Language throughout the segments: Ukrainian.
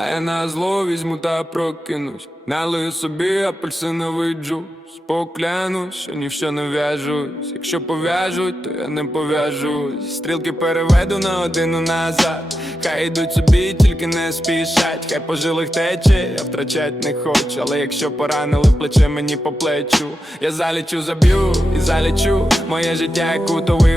А я на зло візьму та прокинусь. Налию собі апельсиновий джус. Поклянусь, що ні в що не в'яжусь. Якщо пов'яжуть, то я не пов'яжусь. Стрілки переведу на годину назад. Хай йдуть собі, тільки не спішать. Хай по жилих тече, я втрачать не хочу. Але якщо поранили плече мені по плечу, я залічу, заб'ю і залічу. Моє життя як кутовий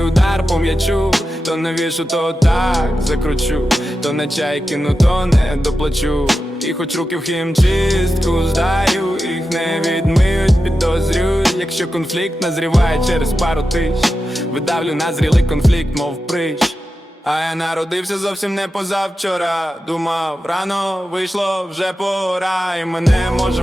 удар по м'ячу. То не вішу, то так закручу, то на чай кину, то не доплачу. І хоч руки в хімчистку здаю, їх не відмиють, підозрюють, якщо конфлікт назріває через пару тисяч Видавлю назрілий конфлікт, мов прищ А я народився зовсім не позавчора. Думав, рано вийшло вже пора. І мене може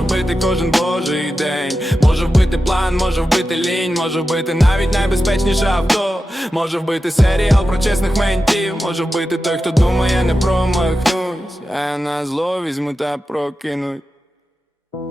вбити кожен божий день. Може вбити план, може вбити лінь, може вбити навіть найбезпечніше авто. Може вбити серіал про чесних ментів. Може вбити той, хто думає, не промахнусь. А я на зло візьму та прокинуть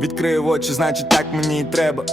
Відкрив очі, значить так мені й треба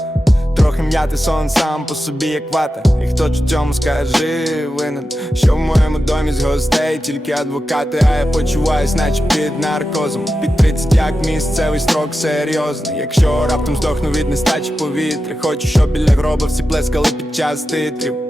Трохи м'яти сон сам по собі, як вата. І хто ж у цьому скажи винен. Що в моєму домі з гостей? Тільки адвокати, а я почуваюсь, наче під наркозом. Під 30 як місцевий строк серйозний. Якщо раптом здохну від нестачі повітря Хочу, щоб біля гроба всі плескали під час титрів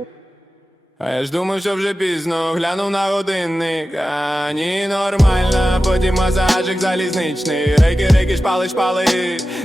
а я ж думав, що вже пізно. Глянув на годинник, а ні, нормально, потім масажик залізничний, рейки, рейки, шпали, шпали,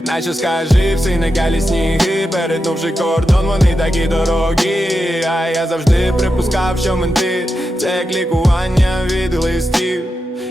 наче скажи, всі некалі сніги, перетнувши кордон, вони такі дорогі, а я завжди припускав, що менти це як лікування від глистів.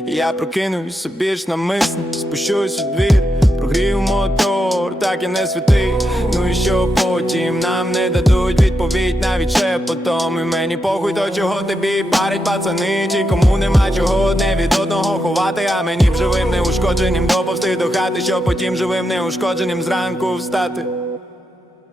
Я прокинусь собі ж намисно, спущусь у двір, прогрів мотор, так і не світи. Ну і що потім нам не дадуть відповідь навіть шепотом І мені похуй то чого тобі парить пацани Ті кому нема чого одне від одного ховати, а мені б живим неушкодженим доповсти до хати, щоб потім живим неушкодженим зранку встати.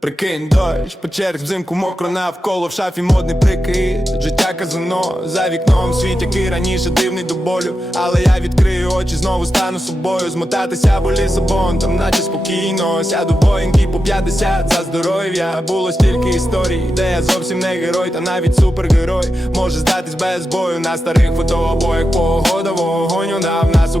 Прикинь, дощ, по черг взимку мокро навколо в шафі модний прикид. Життя казино, за вікном світ, який раніше дивний до болю. Але я відкрию очі, знову стану собою. Змотатися по лісабон, там наче спокійно. Сяду боїнький по 50 за здоров'я. Було стільки історій, де я зовсім не герой, та навіть супергерой. Може здатись без бою на старих фотообоях. Погода вогонь дав нас у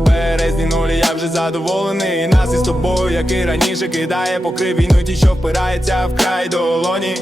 березні нулі Я вже задоволений, нас із тобою, який раніше кидає покрив війну ті, що впирається в край долоні.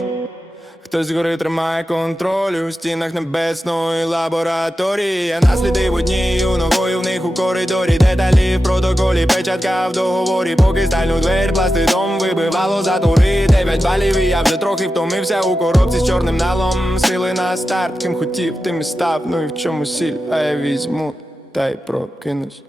Хтось згори тримає контроль у стінах небесної лабораторії. Я наслідив однією ногою в них у коридорі. Деталі в протоколі, печатка в договорі. Поки стальну двері пластидом вибивало затори Дев'ять балів і я вже трохи втомився. У коробці з чорним налом Сили на старт, ким хотів, тим і став Ну і в чому сіль, а я візьму та й прокинусь.